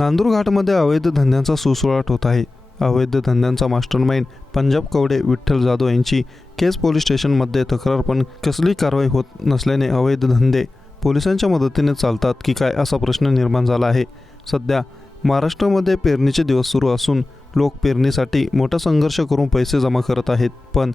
नांदूर घाटमध्ये अवैध धंद्यांचा सुसुळाट होत आहे. अवैध धंद्यांचा मास्टरमाइंड पंजाब कवडे विठ्ठल जाधव यांची केस पोलीस स्टेशनमध्ये तक्रार पण कसली कारवाई होत नसल्याने अवैध धंदे पोलिसांच्या मदतीने चालतात की काय असा प्रश्न निर्माण झाला आहे. सध्या महाराष्ट्रामध्ये पेरणीचे दिवस सुरू असून लोक पेरणीसाठी मोठा संघर्ष करून पैसे जमा करत आहेत पण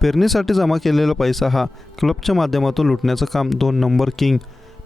पेरणीसाठी जमा केलेला पैसा हा क्लबच्या माध्यमातून लुटण्याचं काम दोन नंबर किंग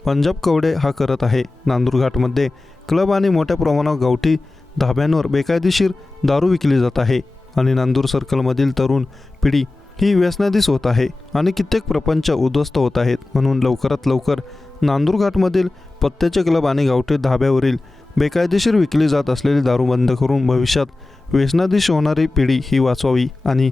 पंजाब कवडे हा करत आहे. नांदूर घाटमध्ये क्लब आणि मोठ्या प्रमाणावर गावठी धाब्यांवर बेकायदेशीर दारू विकली जात आहे आणि नांदूर सर्कलमधील तरुण पिढी ही व्यसनाधीस होत आहे आणि कित्येक प्रपंच उद्ध्वस्त होत आहेत. म्हणून लवकरात लवकर नांदूर घाटमधील पत्त्याचे क्लब आणि गावठी धाब्यावरील बेकायदेशीर विकली जात असलेली दारू बंद करून भविष्यात व्यसनाधीश होणारी पिढी ही वाचवावी आणि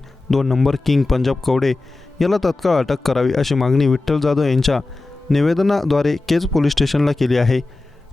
दोन नंबर किंग पंजाब कवडे याला तत्काळ अटक करावी अशी मागणी विठ्ठल जाधव यांच्या निवेदनाद्वारे केज पोलीस स्टेशनला केली आहे.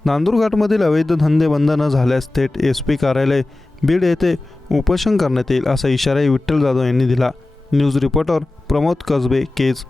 नांदूर घाटमधील अवैध धंदे बंद न झाल्यास थेट एस पी कार्यालय बीड येथे उपोषण करण्यात येईल असा इशाराही विठ्ठल जाधव यांनी दिला. News reporter Pramod Kasbe Kej.